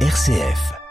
RCF.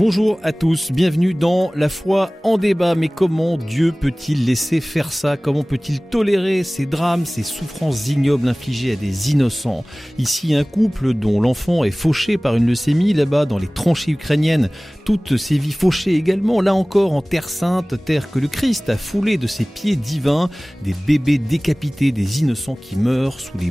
Bonjour à tous, bienvenue dans La foi en débat. Mais comment Dieu peut-il laisser faire ça? Comment peut-il tolérer ces drames, ces souffrances ignobles infligées à des innocents? Ici, un couple dont l'enfant est fauché par une leucémie, là-bas, dans les tranchées ukrainiennes, toutes ces vies fauchées également, là encore en terre sainte, terre que le Christ a foulée de ses pieds divins, des bébés décapités, des innocents qui meurent sous les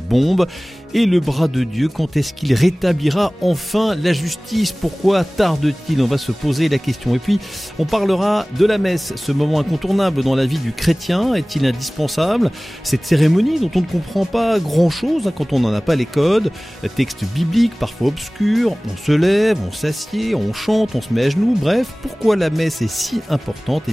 bombes. Et le bras de Dieu, quand est-ce qu'il rétablira enfin la justice? Pourquoi tarde-t-il? On va se poser la question. Et puis, on parlera de la messe, ce moment incontournable dans la vie du chrétien. Est-il indispensable? Cette cérémonie dont on ne comprend pas grand-chose hein, quand on n'en a pas les codes. Texte biblique, parfois obscur. On se lève, on s'assied, on chante, on se met à genoux. Bref, pourquoi la messe est si importante? Eh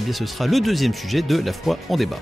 bien, ce sera le deuxième sujet de la foi en débat.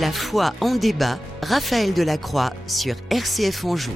La foi en débat, Raphaël Delacroix sur RCF Anjou.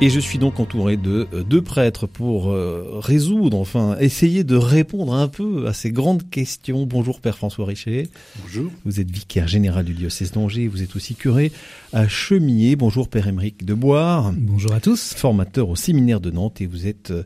Et je suis donc entouré de euh, deux prêtres pour euh, résoudre, enfin, essayer de répondre un peu à ces grandes questions. Bonjour Père François Richer. Bonjour. Vous êtes vicaire général du diocèse d'Angers, vous êtes aussi curé à Chemillé. Bonjour Père Émeric Deboire. Bonjour à tous. Formateur au séminaire de Nantes et vous êtes euh,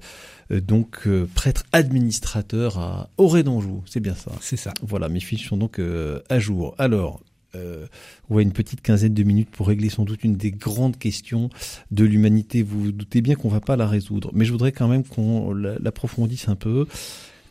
donc prêtre administrateur à Auray d'Anjou. C'est bien ça. C'est ça. Voilà, mes fiches sont donc à jour. Alors, euh, ouais, une petite quinzaine de minutes pour régler sans doute une des grandes questions de l'humanité. Vous vous doutez bien qu'on va pas la résoudre, mais je voudrais quand même qu'on l'approfondisse un peu.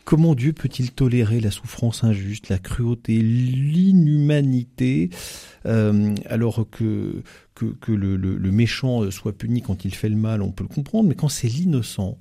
Comment Dieu peut-il tolérer la souffrance injuste, la cruauté, l'inhumanité, euh, alors que, que, que le, le, le, méchant soit puni quand il fait le mal, on peut le comprendre, mais quand c'est l'innocent,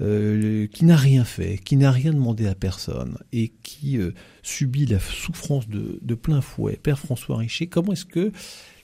euh, qui n'a rien fait, qui n'a rien demandé à personne et qui euh, subit la souffrance de, plein fouet, Père François Richer, comment est-ce que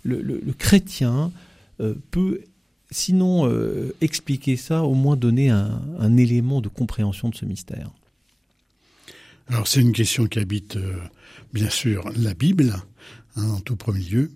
le, chrétien euh, peut, sinon expliquer ça, au moins donner un, élément de compréhension de ce mystère? Alors c'est une question qui habite bien sûr la Bible, hein, en tout premier lieu.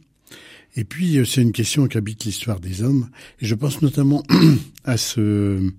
Et puis c'est une question qui habite l'histoire des hommes. Et je pense notamment à ce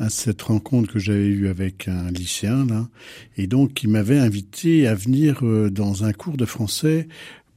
à cette rencontre que j'avais eue avec un lycéen là, et donc qui m'avait invité à venir euh, dans un cours de français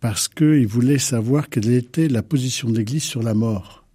parce qu'il voulait savoir quelle était la position de l'Église sur la mort.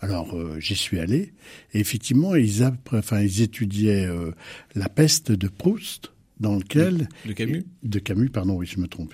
Alors euh, j'y suis allé et effectivement ils, enfin, ils étudiaient euh, la peste de Proust dans lequel de Camus? De Camus pardon oui je me trompe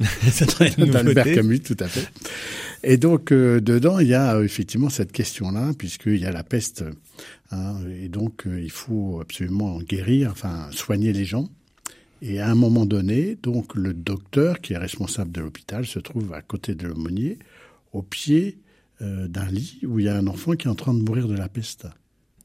d'Albert Camus, tout à fait. Et donc, euh, dedans, il y a euh, effectivement cette question-là, puisqu'il y a la peste. Hein, et donc, euh, il faut absolument guérir, enfin, soigner les gens. Et à un moment donné, donc, le docteur, qui est responsable de l'hôpital, se trouve à côté de l'aumônier, au pied euh, d'un lit où il y a un enfant qui est en train de mourir de la peste.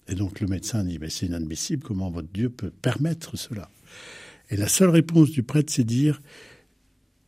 Et donc, le médecin dit, mais c'est inadmissible, comment votre Dieu peut permettre cela? Et la seule réponse du prêtre, c'est dire,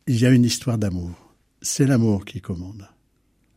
il y a une histoire d'amour. C'est l'amour qui commande.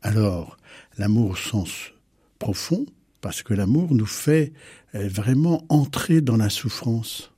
Alors, l'amour au sens profond, parce que l'amour nous fait vraiment entrer dans la souffrance.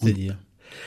C'est-à-dire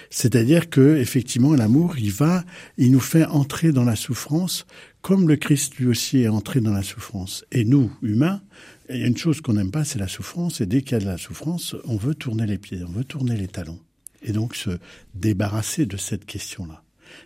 C'est-à-dire que effectivement l'amour, il va, il nous fait entrer dans la souffrance, comme le Christ lui aussi est entré dans la souffrance. Et nous, humains, il y a une chose qu'on n'aime pas, c'est la souffrance. Et dès qu'il y a de la souffrance, on veut tourner les pieds, on veut tourner les talons, et donc se débarrasser de cette question-là.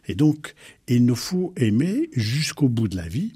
Et donc, il nous faut aimer jusqu'au bout de la vie.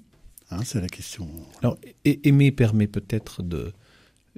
Hein, c'est la question. Alors, aimer permet peut-être de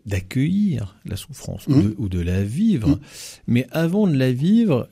d'accueillir la souffrance mmh. ou, de, ou, de, la vivre, mmh. mais avant de la vivre,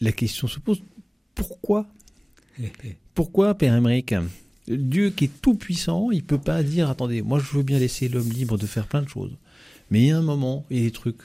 la question se pose pourquoi? Pourquoi, Père Émeric Dieu qui est tout puissant, il peut pas dire attendez, moi je veux bien laisser l'homme libre de faire plein de choses, mais il y a un moment, il y a des trucs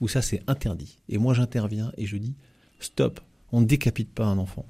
où ça c'est interdit, et moi j'interviens et je dis stop, on ne décapite pas un enfant.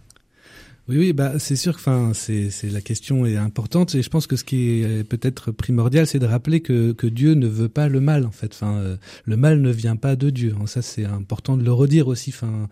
Oui, oui, bah c'est sûr que, enfin, c'est c'est la question est importante et je pense que ce qui est peut-être primordial, c'est de rappeler que que Dieu ne veut pas le mal en fait. Enfin, euh, le mal ne vient pas de Dieu. Ça, c'est important de le redire aussi. Enfin,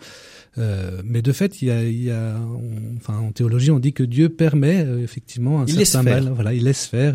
euh, mais de fait, il y a, il y a, on, enfin, en théologie, on dit que Dieu permet euh, effectivement un il certain mal. Voilà, il laisse faire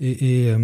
et, et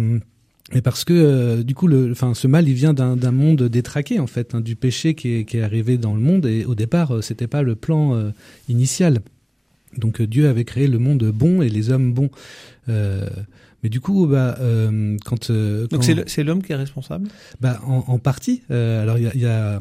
et parce que euh, du coup, le, enfin, ce mal, il vient d'un monde détraqué en fait, hein, du péché qui est, qui est, arrivé dans le monde. Et au départ, euh, c'était pas le plan euh, initial. Donc Dieu avait créé le monde bon et les hommes bons. Euh, Mais du coup, bah, euh, quand, euh, donc c'est l'homme qui est responsable? bah, en, en partie. Euh, alors il y a, il y a-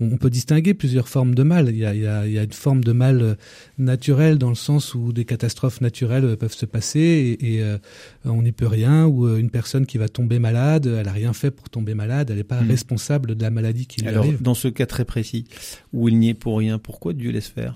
on peut distinguer plusieurs formes de mal. Il y a, il y a, il y a une forme de mal euh, naturel dans le sens où des catastrophes naturelles euh, peuvent se passer et, et, euh, on n'y peut rien. Ou une personne qui va tomber malade, elle a rien fait pour tomber malade, elle n'est pas Mhm. responsable de la maladie qui lui Alors arrive. dans ce cas très précis où il n'y est pour rien, pourquoi Dieu laisse faire?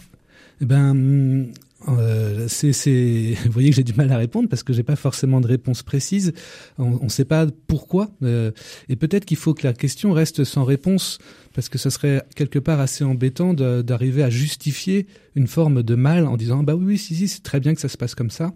Eh ben, hum, euh, c'est, c'est, vous voyez que j'ai du mal à répondre parce que j'ai pas forcément de réponse précise. On ne sait pas pourquoi. euh, et peut-être qu'il faut que la question reste sans réponse parce que ce serait quelque part assez embêtant d'arriver à justifier une forme de mal en disant bah oui, oui, si, si, c'est très bien que ça se passe comme ça.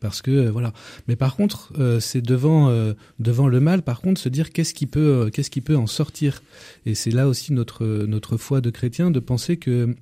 Parce que euh, voilà. Mais par contre, euh, c'est devant euh, devant le mal, par contre, se dire qu'est-ce qui peut euh, qu'est-ce qui peut en sortir. Et c'est là aussi notre notre foi de chrétien de penser que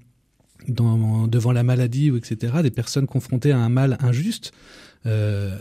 devant la maladie ou etc., des personnes confrontées à un mal injuste, euh,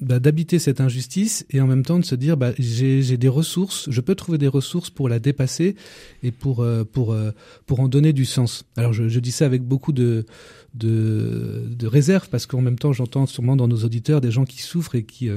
bah, d'habiter cette injustice et en même temps de se dire bah, j'ai des ressources, je peux trouver des ressources pour la dépasser et pour euh, pour euh, pour en donner du sens. Alors je, dis ça avec beaucoup de de, réserve parce qu'en même temps j'entends sûrement dans nos auditeurs des gens qui souffrent et qui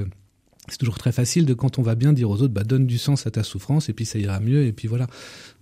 c'est toujours très facile de quand on va bien dire aux autres bah donne du sens à ta souffrance et puis ça ira mieux et puis voilà.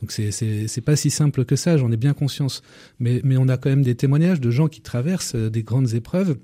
Donc c'est c'est pas si simple que ça j'en ai bien conscience. Mais mais on a quand même des témoignages de gens qui traversent euh, des grandes épreuves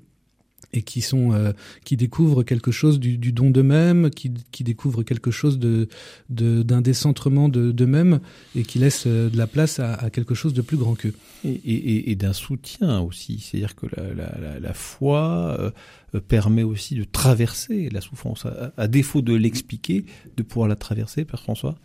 et qui sont euh, qui découvrent quelque chose du, du don d'eux-mêmes, qui, qui découvrent quelque chose de de- d'un décentrement de d'eux-mêmes et qui laissent euh, de la place à, à quelque chose de plus grand qu'eux. et, et- et d'un soutien aussi. C'est-à-dire que la, la- la- la foi euh, euh, permet aussi de traverser la souffrance, à, à défaut de l'expliquer, de pouvoir la traverser, Père François?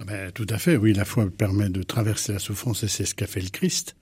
Ah ben, tout à fait, oui, la foi permet de traverser la souffrance et c'est ce qu'a fait le Christ.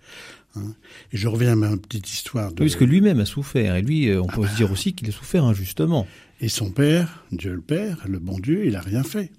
Hein. Et je reviens à ma petite histoire de... Oui, parce que lui-même a souffert, et lui, euh, on peut se dire aussi qu'il a souffert injustement. Et son père, Dieu le Père, le bon Dieu, il a rien fait.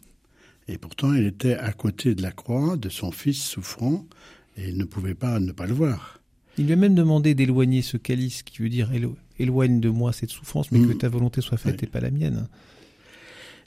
Et pourtant, il était à côté de la croix de son fils souffrant et il ne pouvait pas ne pas le voir. Il lui a même demandé d'éloigner ce calice, qui veut dire élo- éloigne de moi cette souffrance, mais Mm. que ta volonté soit faite et pas la mienne.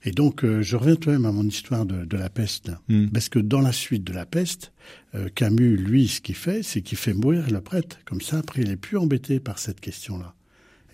Et donc, euh, je reviens tout de même à mon histoire de, de la peste. là. Mm. Parce que dans la suite de la peste, euh, Camus, lui, ce qu'il fait, c'est qu'il fait mourir le prêtre. Comme ça, après, il est plus embêté par cette question-là.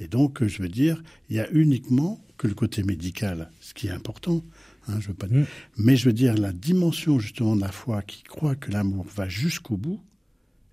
Et donc, euh, je veux dire, il y a uniquement que le côté médical, ce qui est important. Hein, je veux pas... Mm. Mais je veux dire, la dimension justement de la foi qui croit que l'amour va jusqu'au bout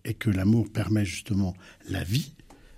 et que l'amour permet justement la vie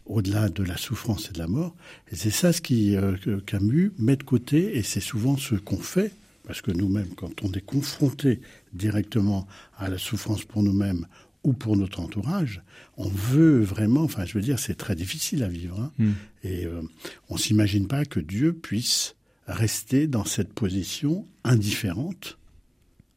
au-delà de la souffrance et de la mort. Et c'est ça ce qui euh, Camus met de côté et c'est souvent ce qu'on fait parce que nous-mêmes, quand on est confronté directement à la souffrance pour nous-mêmes ou pour notre entourage, on veut vraiment, enfin je veux dire, c'est très difficile à vivre. hein. Mm. Et euh, on s'imagine pas que Dieu puisse rester dans cette position indifférente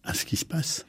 à ce qui se passe.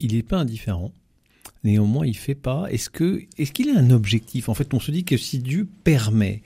Il n'est pas indifférent. Néanmoins, il fait pas. Est-ce que, est-ce qu'il a un objectif? En fait, on se dit que si Dieu permet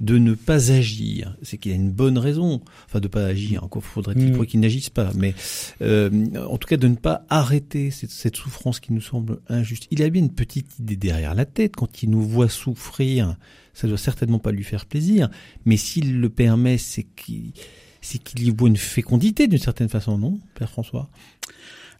de ne pas agir, c'est qu'il a une bonne raison. Enfin, de pas agir. Encore faudrait-il Mm. pour qu'il n'agisse pas. Mais euh, en tout cas, de ne pas arrêter cette, cette souffrance qui nous semble injuste. Il a bien une petite idée derrière la tête quand il nous voit souffrir. Ça doit certainement pas lui faire plaisir. Mais s'il le permet, c'est qu'il c'est qu'il y voit une fécondité d'une certaine façon, non, Père François?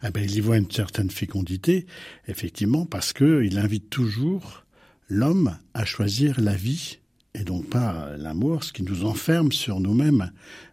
Eh ben, il y voit une certaine fécondité, effectivement, parce que il invite toujours l'homme à choisir la vie et donc pas l'amour, ce qui nous enferme sur nous-mêmes.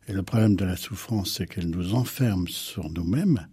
Et le problème de la souffrance, c'est qu'elle nous enferme sur nous-mêmes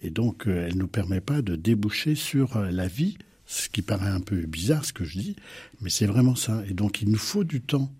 et donc euh, elle nous permet pas de déboucher sur euh, la vie, ce qui paraît un peu bizarre ce que je dis, mais c'est vraiment ça. Et donc il nous faut du temps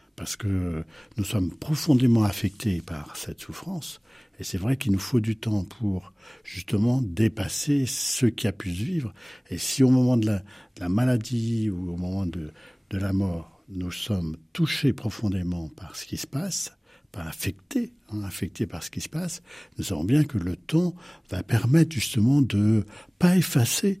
parce que nous sommes profondément affectés par cette souffrance. Et c'est vrai qu'il nous faut du temps pour justement dépasser ce qui a pu se vivre. Et si au moment de la, maladie ou au moment de, la mort, nous sommes touchés profondément par ce qui se passe, pas affectés, hein, affectés par ce qui se passe, nous savons bien que le temps va permettre justement de pas effacer,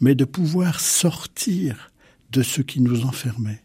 mais de pouvoir sortir de ce qui nous enfermait.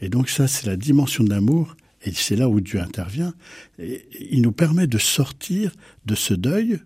Et donc ça, c'est la dimension de l'amour, et c'est là où Dieu intervient. Et il nous permet de sortir de ce deuil,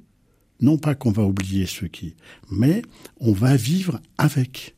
non pas qu'on va oublier ce qui, mais on va vivre avec.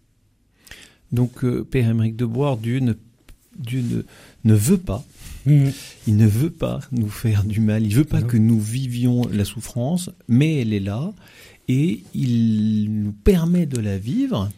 Donc, euh, Père Émeric de Boire, Dieu ne, Dieu ne, ne veut pas, Mhm. il ne veut pas nous faire du mal, il veut pas Non. que nous vivions la souffrance, mais elle est là, et il nous permet de la vivre,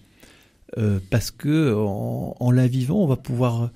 euh, parce que en, en la vivant, on va pouvoir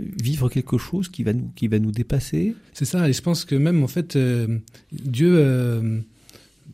vivre quelque chose qui va nous, qui va nous dépasser. C'est ça, et je pense que même en fait, euh, Dieu euh,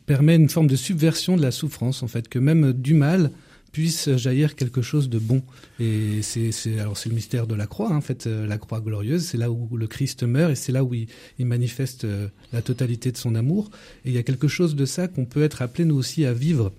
permet une forme de subversion de la souffrance, en fait, que même du mal puisse jaillir quelque chose de bon. Et c'est, alors c'est le mystère de la croix, hein, en fait, euh, la croix glorieuse, c'est là où le Christ meurt et c'est là où il, il manifeste la totalité de son amour. Et il y a quelque chose de ça qu'on peut être appelé nous aussi à vivre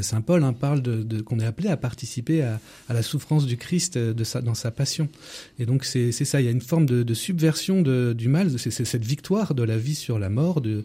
Saint Paul hein, parle de, de qu'on est appelé à participer à, à, la souffrance du Christ euh, de sa, dans sa passion. Et donc c'est, ça, il y a une forme de, de subversion de, du mal, c'est, cette victoire de la vie sur la mort, du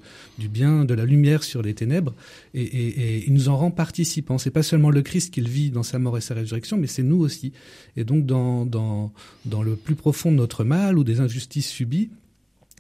bien, de la lumière sur les ténèbres, et, et, et il nous en rend participants. C'est pas seulement le Christ qu'il vit dans sa mort et sa résurrection, mais c'est nous aussi. Et donc dans, dans, dans le plus profond de notre mal ou des injustices subies,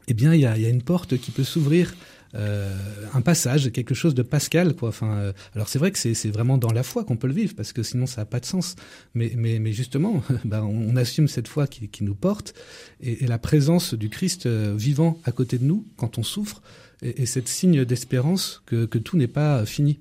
eh bien il y a, il y a une porte qui peut s'ouvrir euh, un passage, quelque chose de pascal, quoi. Enfin, euh, alors c'est vrai que c'est vraiment dans la foi qu'on peut le vivre, parce que sinon ça n'a pas de sens. Mais, mais, mais justement, ben, on, assume cette foi qui, nous porte et, la présence du Christ euh, vivant à côté de nous quand on souffre, et, et cette signe d'espérance que, que tout n'est pas fini.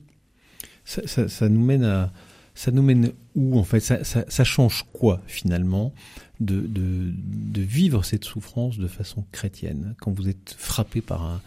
Ça, nous mène ça nous mène où en fait? Ça, ça, ça change quoi finalement de, de, de vivre cette souffrance de façon chrétienne? Quand vous êtes frappé par un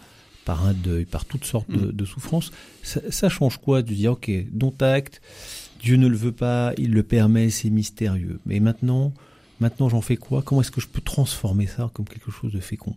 par un deuil, par toutes sortes de, de souffrances, ça, ça, change quoi de dire ok, dont acte, Dieu ne le veut pas, il le permet, c'est mystérieux. Mais maintenant, maintenant j'en fais quoi? Comment est-ce que je peux transformer ça comme quelque chose de fécond?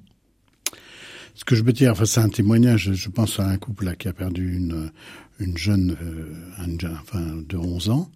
Ce que je peux dire, enfin, c'est un témoignage. Je pense à un couple là qui a perdu une, une jeune, euh, un, enfin, de 11 ans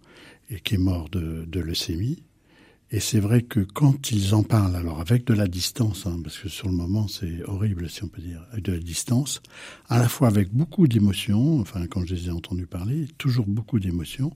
et qui est mort de, de leucémie. Et c'est vrai que quand ils en parlent, alors avec de la distance, hein, parce que sur le moment c'est horrible si on peut dire, avec de la distance, à la fois avec beaucoup d'émotions, enfin quand je les ai entendus parler, toujours beaucoup d'émotions,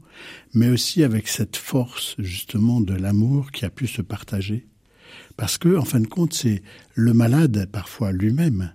mais aussi avec cette force justement de l'amour qui a pu se partager. Parce que, en fin de compte, c'est le malade, parfois lui-même,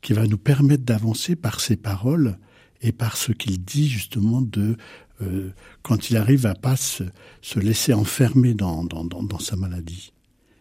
qui va nous permettre d'avancer par ses paroles et par ce qu'il dit justement de euh, quand il arrive à pas se, se laisser enfermer dans, dans, dans, dans, sa maladie.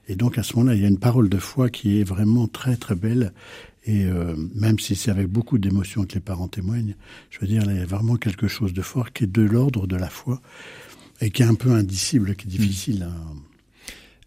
Et donc à ce moment-là, il y a une parole de foi qui est vraiment très très belle. Et euh, même si c'est avec beaucoup d'émotion que les parents témoignent, je veux dire, il y a vraiment quelque chose de fort qui est de l'ordre de la foi et qui est un peu indicible, qui est difficile à...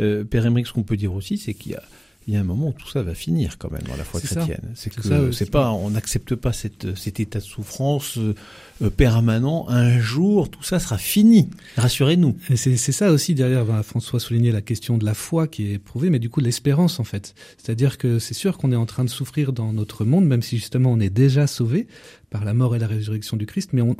Euh, Père Emmerich, ce qu'on peut dire aussi, c'est qu'il y a il y a un moment où tout ça va finir quand même dans la foi chrétienne. C'est que c'est pas, on n'accepte pas cette, cet état de souffrance euh, permanent. Un jour, tout ça sera fini. Rassurez-nous. C'est ça aussi derrière. Ben, François soulignait la question de la foi qui est éprouvée, mais du coup de l'espérance en fait. C'est-à-dire que c'est sûr qu'on est en train de souffrir dans notre monde, même si justement on est déjà sauvé par la mort et la résurrection du Christ, mais on,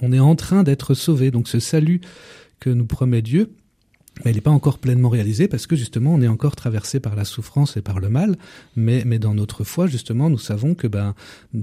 on est en train d'être sauvé. Donc ce salut que nous promet Dieu, mais il n'est pas encore pleinement réalisé parce que justement on est encore traversé par la souffrance et par le mal. Mais, mais dans notre foi, justement, nous savons que ben,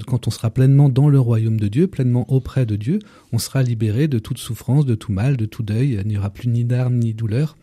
quand on sera pleinement dans le royaume de Dieu, pleinement auprès de Dieu, on sera libéré de toute souffrance, de tout mal, de tout deuil. Il n'y aura plus ni d'armes ni douleur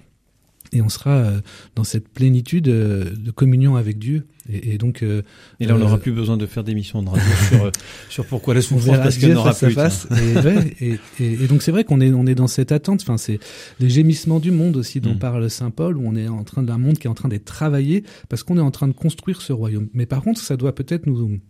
et on sera euh, dans cette plénitude euh, de communion avec Dieu. Et, et donc, euh, et là, on n'aura plus besoin de faire des missions de radio sur sur pourquoi la souffrance parce qu'il n'y aura plus. Face. Et, ouais, et, et, donc c'est vrai qu'on est on est dans cette attente. Enfin, c'est les gémissements du monde aussi dont mm. parle saint Paul, où on est en train d'un monde qui est en train d'être travaillé parce qu'on est en train de construire ce royaume. Mais par contre, ça doit peut-être nous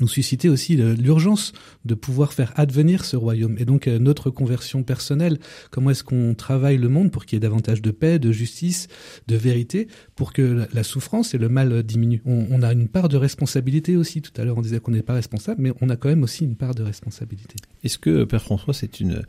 nous susciter aussi l'urgence de pouvoir faire advenir ce royaume. Et donc notre conversion personnelle, comment est-ce qu'on travaille le monde pour qu'il y ait davantage de paix, de justice, de vérité, pour que la souffrance et le mal diminuent. On, on a une part de responsabilité aussi. Tout à l'heure on disait qu'on n'est pas responsable, mais on a quand même aussi une part de responsabilité. Est-ce que Père François, c'est une,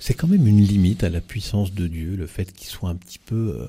c'est quand même une limite à la puissance de Dieu, le fait qu'il soit un petit peu euh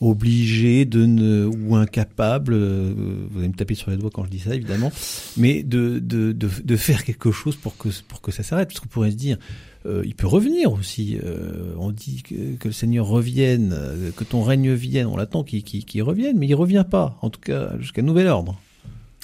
obligé de ne, ou incapable, euh, vous allez me taper sur les doigts quand je dis ça évidemment, mais de, de, de, de faire quelque chose pour que, pour que ça s'arrête, parce qu'on pourrait se dire, euh, il peut revenir aussi, euh, on dit que, que, le Seigneur revienne, que ton règne vienne, on l'attend qu'il qu qu revienne, mais il revient pas, en tout cas jusqu'à nouvel ordre.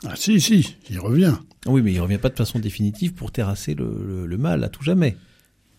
Ah si, si, il revient. Oui, mais il revient pas de façon définitive pour terrasser le, le, le mal à tout jamais.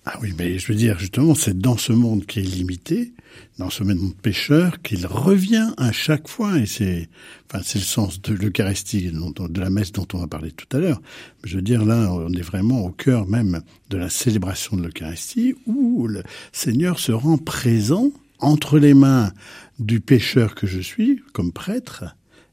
Ah oui, mais je veux dire, justement, c'est dans ce monde qui est limité, dans ce monde pécheur, qu'il revient à chaque fois, et c'est, enfin, c'est le sens de l'Eucharistie, de la messe dont on a parlé tout à l'heure. Je veux dire, là, on est vraiment au cœur même de la célébration de l'Eucharistie, où le Seigneur se rend présent entre les mains du pécheur que je suis, comme prêtre,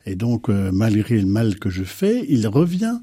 et donc, euh, malgré le mal que je fais, il revient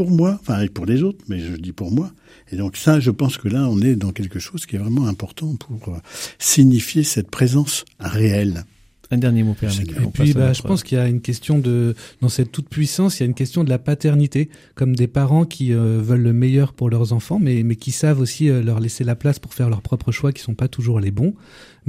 pour moi, enfin pour les autres, mais je dis pour moi. Et donc ça, je pense que là, on est dans quelque chose qui est vraiment important pour euh, signifier cette présence réelle Un dernier mot, Père Et puis, bah, je pense qu'il y a une question de, dans cette toute puissance, il y a une question de la paternité, comme des parents qui euh, veulent le meilleur pour leurs enfants, mais, mais qui savent aussi euh, leur laisser la place pour faire leurs propres choix qui sont pas toujours les bons.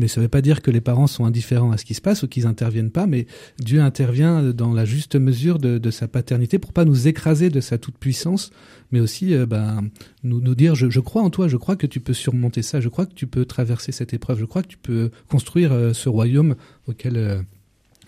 Mais ça ne veut pas dire que les parents sont indifférents à ce qui se passe ou qu'ils interviennent pas, mais Dieu intervient dans la juste mesure de, sa paternité pour pas nous écraser de sa toute puissance, mais aussi, euh, bah, nous, dire, je, crois en toi, je crois que tu peux surmonter ça, je crois que tu peux traverser cette épreuve, je crois que tu peux construire ce royaume auquel, euh,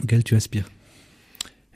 auquel tu aspires.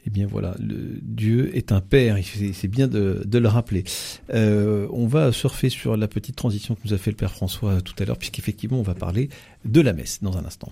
Eh bien voilà, le Dieu est un père, c'est bien de, de, le rappeler. Euh, on va surfer sur la petite transition que nous a fait le Père François tout à l'heure, puisqu'effectivement on va parler de la messe dans un instant.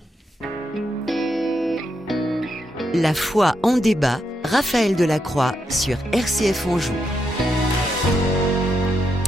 La foi en débat, Raphaël Delacroix sur RCF Anjou.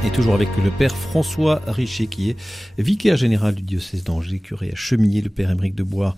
Et toujours avec le père François Richer, qui est vicaire général du diocèse d'Angers, curé à Chemillé, le père Émeric de Bois,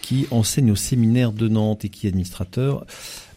qui enseigne au séminaire de Nantes et qui est administrateur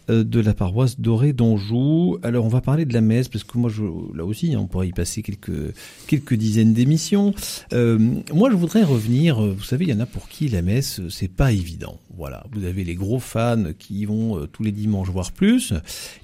de la paroisse dorée d'Anjou. Alors on va parler de la messe parce que moi je, là aussi on pourrait y passer quelques quelques dizaines d'émissions. Euh, moi je voudrais revenir. Euh, vous savez il y en a pour qui la messe c'est pas évident. Voilà, vous avez les gros fans qui vont euh, tous les dimanches voire plus,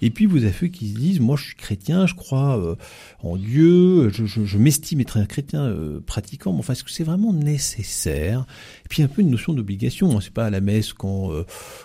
et puis vous avez ceux qui se disent moi je suis chrétien, je crois euh, en Dieu, je, je, je m'estime être un chrétien euh, pratiquant, mais enfin est-ce que c'est vraiment nécessaire? Et puis un peu une notion d'obligation. Hein, c'est pas à la messe quand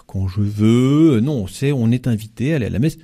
quand je veux. Non, c'est on est invité à aller à la messe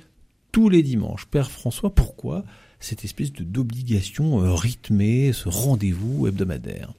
tous les dimanches. Père François, pourquoi cette espèce d'obligation rythmée, ce rendez-vous hebdomadaire?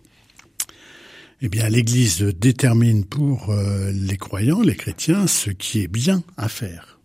Eh bien, l'Église détermine pour euh, les croyants, les chrétiens, ce qui est bien à faire.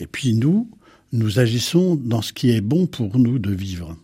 Et puis nous, nous agissons dans ce qui est bon pour nous de vivre.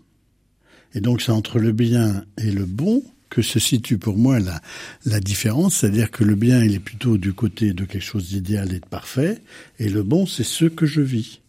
Et donc c'est entre le bien et le bon que se situe pour moi la, la différence, c'est-à-dire que le bien, il est plutôt du côté de quelque chose d'idéal et de parfait, et le bon, c'est ce que je vis.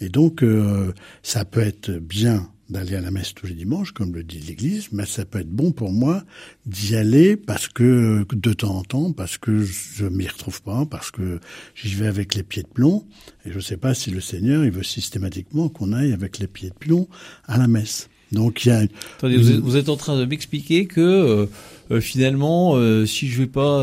Et donc, euh, ça peut être bien d'aller à la messe tous les dimanches, comme le dit l'Église, mais ça peut être bon pour moi d'y aller parce que de temps en temps, parce que je m'y retrouve pas, parce que j'y vais avec les pieds de plomb. Et je ne sais pas si le Seigneur il veut systématiquement qu'on aille avec les pieds de plomb à la messe. Donc il y a. Attendez, vous, êtes, vous êtes en train de m'expliquer que euh, euh, finalement, euh, si je vais pas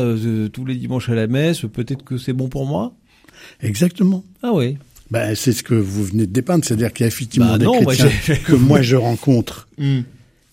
euh, tous les dimanches à la messe, peut-être que c'est bon pour moi? Exactement. Ah oui. Ben, c'est ce que vous venez de dépeindre, c'est-à-dire qu'il y a effectivement bah des non, chrétiens moi que moi je rencontre mm.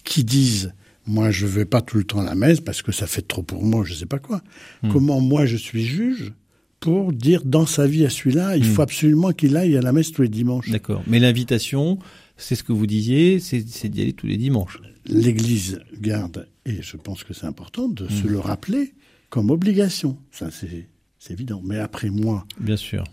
qui disent moi je vais pas tout le temps à la messe parce que ça fait trop pour moi, je sais pas quoi. Mm. Comment moi je suis juge pour dire dans sa vie à celui-là, il mm. faut absolument qu'il aille à la messe tous les dimanches? D'accord. Mais l'invitation, c'est ce que vous disiez, c'est d'y aller tous les dimanches. L'Église garde, et je pense que c'est important de se le rappeler comme obligation. Ça c'est évident. Mais après moi, bien sûr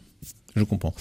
je comprends.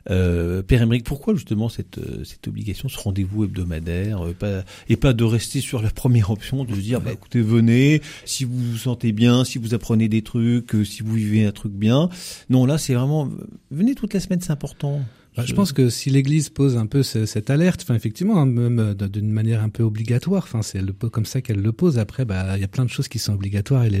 Euh, Père Emmerich, pourquoi justement cette, cette obligation, ce rendez-vous hebdomadaire, euh, pas, et pas de rester sur la première option, de se dire, bah, écoutez, venez, si vous vous sentez bien, si vous apprenez des trucs, euh, si vous vivez un truc bien. Non, là, c'est vraiment, venez toute la semaine, c'est important. Bah, je pense que si l'Église pose un peu cette alerte, enfin effectivement, hein, même euh, d'une manière un peu obligatoire, enfin c'est comme ça qu'elle le pose. Après, bah il y a plein de choses qui sont obligatoires et les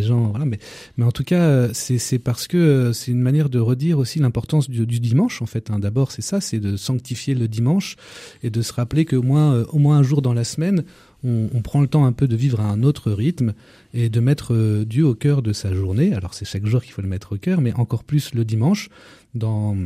gens, voilà. Mais mais en tout cas, euh, c'est c'est parce que euh, c'est une manière de redire aussi l'importance du, du, dimanche en fait. Hein. D'abord, c'est ça, c'est de sanctifier le dimanche et de se rappeler que au moins au moins un jour dans la semaine, on, on, prend le temps un peu de vivre à un autre rythme et de mettre Dieu au cœur de sa journée. Alors c'est chaque jour qu'il faut le mettre au cœur, mais encore plus le dimanche dans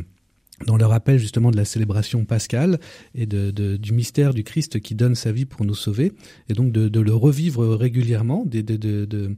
dans le rappel justement de la célébration pascale et de, du mystère du Christ qui donne sa vie pour nous sauver, et donc de, le revivre régulièrement, d'en de, de,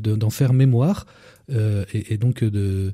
de, faire mémoire, euh, et, donc de,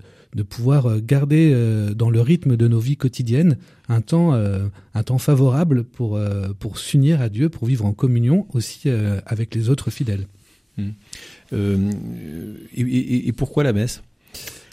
pouvoir garder euh, dans le rythme de nos vies quotidiennes un temps, euh, un temps favorable pour, pour s'unir à Dieu, pour vivre en communion aussi avec les autres fidèles. Mmh. Et, et pourquoi la messe?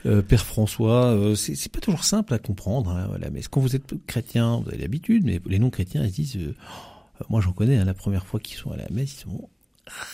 Euh, Père François, euh, c'est pas toujours simple à comprendre hein, la messe. Quand vous êtes chrétien, vous avez l'habitude, mais les non-chrétiens, ils se disent, euh, moi j'en connais, hein, la première fois qu'ils sont à la messe, ils sont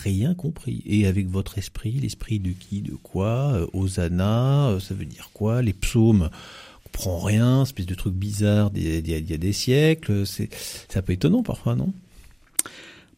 rien compris. Et avec votre esprit, l'esprit de qui, de quoi, euh, Hosanna, ça veut dire quoi, les psaumes, on comprend rien, espèce de truc bizarre il y, a des siècles, c'est un peu étonnant parfois, non?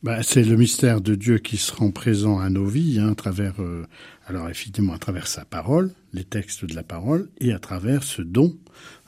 Bah, c'est le mystère de Dieu qui se rend présent à nos vies, hein, à travers, euh, alors effectivement, à travers sa parole, les textes de la parole, et à travers ce don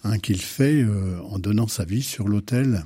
hein, qu'il fait euh, en donnant sa vie sur l'autel.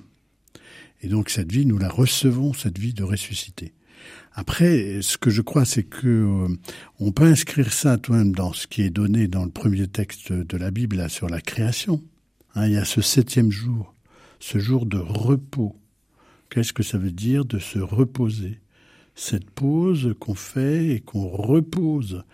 Et donc cette vie, nous la recevons, cette vie de ressuscité. Après, ce que je crois, c'est que euh, on peut inscrire ça tout de même dans ce qui est donné dans le premier texte de la Bible sur la création. Hein, il y a ce septième jour, ce jour de repos. Qu'est-ce que ça veut dire de se reposer? Cette pause qu'on fait et qu'on repose.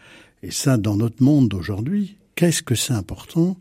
Et ça, dans notre monde d'aujourd'hui, qu'est-ce que c'est important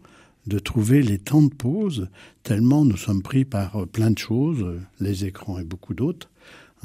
de trouver les temps de pause, tellement nous sommes pris par euh, plein de choses, euh, les écrans et beaucoup d'autres.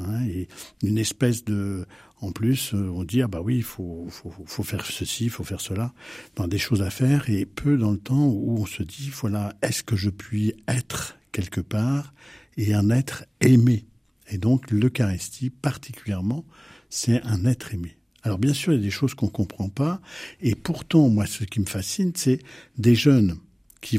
Hein, et une espèce de, en plus, euh, on dit ah bah oui, il faut, faut, faut faire ceci, il faut faire cela, dans des choses à faire, et peu dans le temps où on se dit voilà, est-ce que je puis être quelque part? Et un être aimé. Et donc l'Eucharistie particulièrement, c'est un être aimé. Alors bien sûr, il y a des choses qu'on comprend pas, et pourtant, moi, ce qui me fascine, c'est des jeunes qui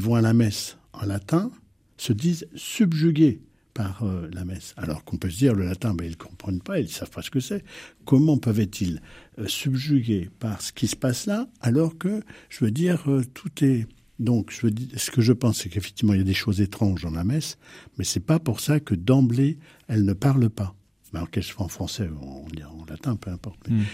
vont à la messe en latin se disent subjugués par euh, la messe. Alors qu'on peut se dire, le latin, ben, ils ne comprennent pas, ils ne savent pas ce que c'est. Comment peuvent-ils euh, subjuguer par ce qui se passe là, alors que, je veux dire, euh, tout est... Donc, je veux dire, ce que je pense, c'est qu'effectivement, il y a des choses étranges dans la messe, mais c'est pas pour ça que d'emblée, elle ne parle pas. Ben, qu'elle soit en français ou en, en, latin, peu importe. Mais mm.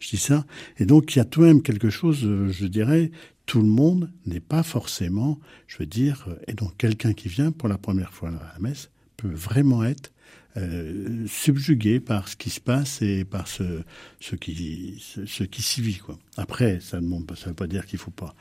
Je dis ça. Et donc, il y a tout de même quelque chose, je dirais, tout le monde n'est pas forcément, je veux dire, et donc quelqu'un qui vient pour la première fois à la messe peut vraiment être euh, subjugué par ce qui se passe et par ce, ce qui, ce, ce qui s'y vit. Quoi. Après, ça ne ça veut pas dire qu'il faut pas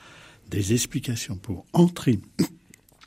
des explications pour entrer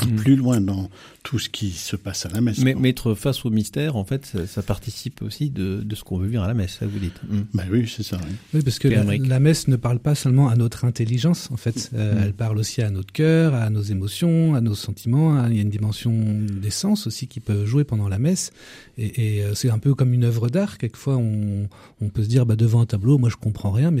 Mm. plus loin dans tout ce qui se passe à la messe. Mais mettre face au mystère, en fait, ça, ça participe aussi de, de ce qu'on veut vivre à la messe, ça vous dites. Mm. Ben oui, c'est ça. Oui, oui parce que la, la, messe ne parle pas seulement à notre intelligence, en fait, euh, mm. elle parle aussi à notre cœur, à nos émotions, à nos sentiments. Il y a une dimension des sens aussi qui peut jouer pendant la messe, et, et euh, c'est un peu comme une œuvre d'art. Quelquefois, on, on, peut se dire, bah, devant un tableau, moi je comprends rien, mais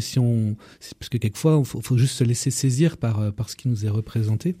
si on, parce que quelquefois, il faut, faut, juste se laisser saisir par euh, par ce qui nous est représenté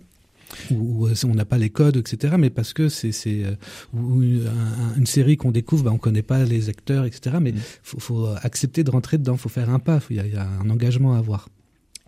ou, on n'a pas les codes, etc. Mais parce que c'est c'est euh, une, une série qu'on découvre, bah, on connaît pas les acteurs, etc. Mais il mm. faut, faut, accepter de rentrer dedans, faut faire un pas, il y, y a, un engagement à avoir.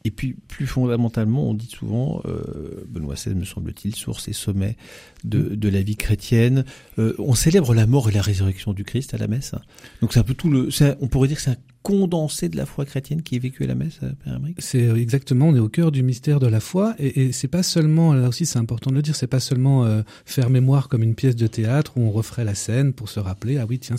Et puis, plus fondamentalement, on dit souvent, euh, Benoît XVI, me semble-t-il, source et sommet de, de la vie chrétienne, euh, on célèbre la mort et la résurrection du Christ à la messe. Donc c'est un peu tout le... On pourrait dire que c'est un condensé de la foi chrétienne qui est vécu à la messe, Père Amérique C'est exactement, on est au cœur du mystère de la foi, et, et c'est pas seulement, là aussi c'est important de le dire, c'est pas seulement euh, faire mémoire comme une pièce de théâtre où on referait la scène pour se rappeler, ah oui tiens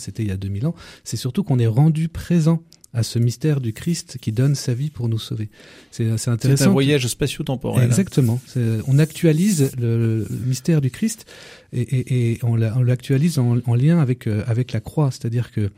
c'était il y a 2000 ans, c'est surtout qu'on est rendu présent à ce mystère du Christ qui donne sa vie pour nous sauver. C'est intéressant. C'est un voyage spatio-temporel. Exactement. On actualise le, le, mystère du Christ et, et, et on l'actualise en, en, lien avec euh, avec la croix, c'est-à-dire que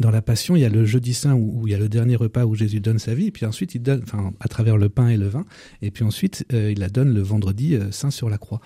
dans la Passion, il y a le jeudi saint où, où, il y a le dernier repas où Jésus donne sa vie, et puis ensuite il donne, enfin, à travers le pain et le vin, et puis ensuite euh, il la donne le vendredi euh, saint sur la croix.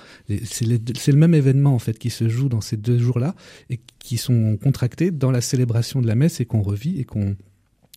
C'est le, le, même événement en fait qui se joue dans ces deux jours-là et qui sont contractés dans la célébration de la messe et qu'on revit et qu'on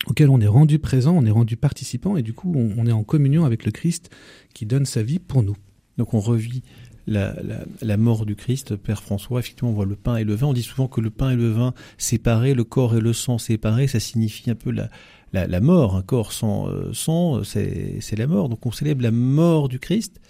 auquel on est rendu présent, on est rendu participant, et du coup on, on est en communion avec le Christ qui donne sa vie pour nous. Donc on revit la, la, la, mort du Christ, Père François, effectivement, on voit le pain et le vin. On dit souvent que le pain et le vin séparés, le corps et le sang séparés, ça signifie un peu la, la, la mort. Un corps sans euh, sang, c'est la mort. Donc on célèbre la mort du Christ.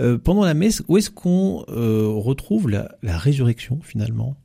Euh, pendant la messe, où est-ce qu'on euh, retrouve la, la, résurrection finalement?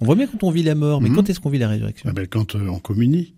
On voit bien quand on vit la mort, mais mmh. quand est-ce qu'on vit la résurrection? Ah ben, Quand euh, on communie.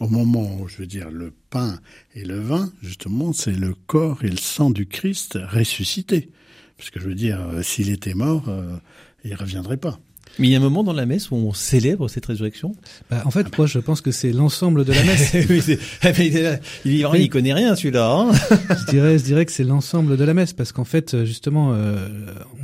Au moment où, je veux dire, le pain et le vin, justement, c'est le corps et le sang du Christ ressuscité. Parce que je veux dire, euh, s'il était mort, euh, il reviendrait pas. Mais il y a un moment dans la messe où on célèbre cette résurrection. Bah, en fait, ah moi, je pense que c'est l'ensemble de la messe. oui, ah, il, est il, oui. il, connaît rien, celui-là. Hein je dirais, je dirais que c'est l'ensemble de la messe, parce qu'en fait, justement, euh,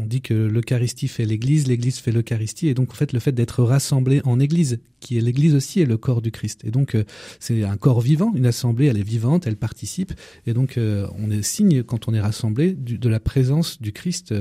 on dit que l'Eucharistie fait l'Église, l'Église fait l'Eucharistie, et donc en fait, le fait d'être rassemblé en Église, qui est l'Église aussi, est le corps du Christ. Et donc, euh, c'est un corps vivant, une assemblée, elle est vivante, elle participe, et donc euh, on est signe quand on est rassemblé du, de la présence du Christ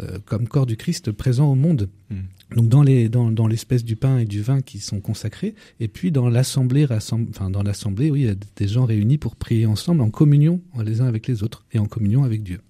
euh, comme corps du Christ présent au monde. Mm. Donc dans les dans, dans l'espèce du pain et du vin qui sont consacrés, et puis dans l'assemblée, dans l'assemblée, oui, il y a des gens réunis pour prier ensemble en communion les uns avec les autres et en communion avec Dieu.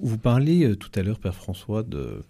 Vous, parlez euh, tout à l'heure, Père François, euh,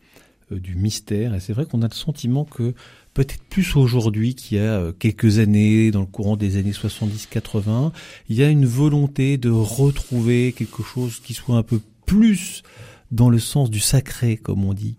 du mystère, et c'est vrai qu'on a le sentiment que peut-être plus aujourd'hui qu'il y a euh, quelques années, dans le courant des années 70-80, il y a une volonté de retrouver quelque chose qui soit un peu plus dans le sens du sacré, comme on dit,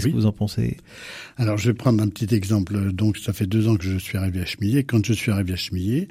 Qu'est-ce que vous en pensez? Alors, je vais prendre un petit exemple. Donc, ça fait deux ans que je suis arrivé à Chemillé. Quand je suis arrivé à Chemillé,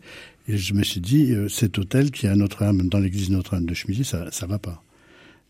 je me suis dit, euh, cet hôtel qui est à Notre-Dame, dans l'église Notre-Dame de Chemillé, ça, ça va pas.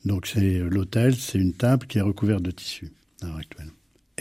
Donc, c'est l'hôtel, c'est une table qui est recouverte de tissu à l'heure actuelle.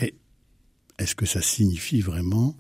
Et est-ce que ça signifie vraiment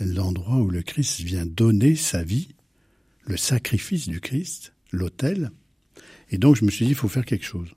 l'endroit où le Christ vient donner sa vie, le sacrifice du Christ, l'autel? Et donc, je me suis dit, il faut faire quelque chose.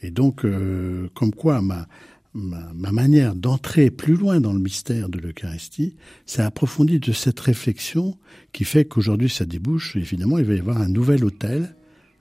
Et donc, euh, comme quoi ma, ma, ma manière d'entrer plus loin dans le mystère de l'Eucharistie, c'est approfondi de cette réflexion qui fait qu'aujourd'hui ça débouche. Évidemment, il va y avoir un nouvel hôtel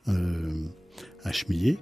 euh, à Chemillé.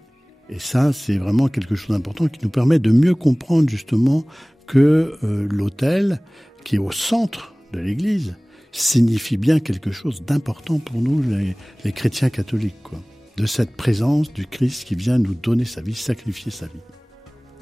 Et ça, c'est vraiment quelque chose d'important qui nous permet de mieux comprendre justement que euh, l'hôtel, qui est au centre de l'Église, signifie bien quelque chose d'important pour nous, les, les chrétiens catholiques. Quoi de cette présence du Christ qui vient nous donner sa vie, sacrifier sa vie.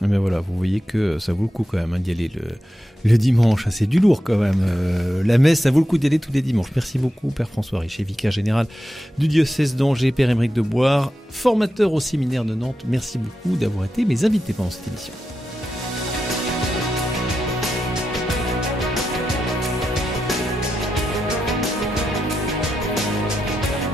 Mais voilà, vous voyez que ça vaut le coup quand même hein, d'y aller le, dimanche. Ah, c'est du lourd quand même. Euh, la messe, ça vaut le coup d'y aller tous les dimanches. Merci beaucoup, Père François Richer, vicaire général du diocèse d'Angers, Père Émeric de Boire, formateur au séminaire de Nantes. Merci beaucoup d'avoir été mes invités pendant cette émission.